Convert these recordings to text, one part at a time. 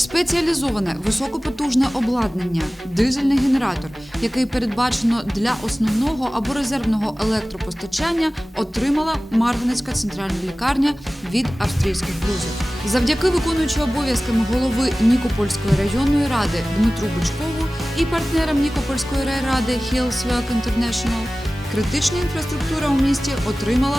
Спеціалізоване високопотужне обладнання, дизельний генератор, який передбачено для основного або резервного електропостачання, отримала Марганецька центральна лікарня від австрійських друзів. Завдяки виконуючи обов'язками голови Нікопольської районної ради Дмитру Бучкову і партнерам Нікопольської райради Hillswork International Критична інфраструктура у місті отримала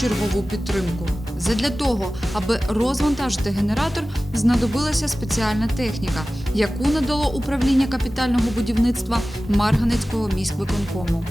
чергову підтримку. Задля того, аби розвантажити генератор, знадобилася спеціальна техніка, яку надало управління капітального будівництва Марганецького міськвиконкому.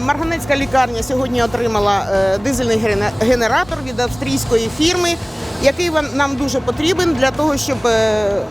Марганецька лікарня сьогодні отримала е, дизельний генератор від австрійської фірми, який нам дуже потрібен для того, щоб е,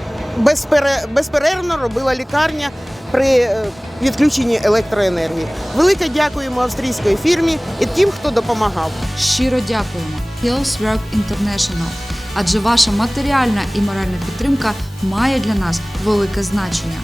безперервно робила лікарня при е, відключенні електроенергії. Велике дякуємо австрійській фірмі і тим, хто допомагав. Щиро дякуємо Hillswork International, адже ваша матеріальна і моральна підтримка має для нас велике значення.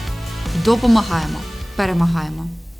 Допомагаємо, перемагаємо.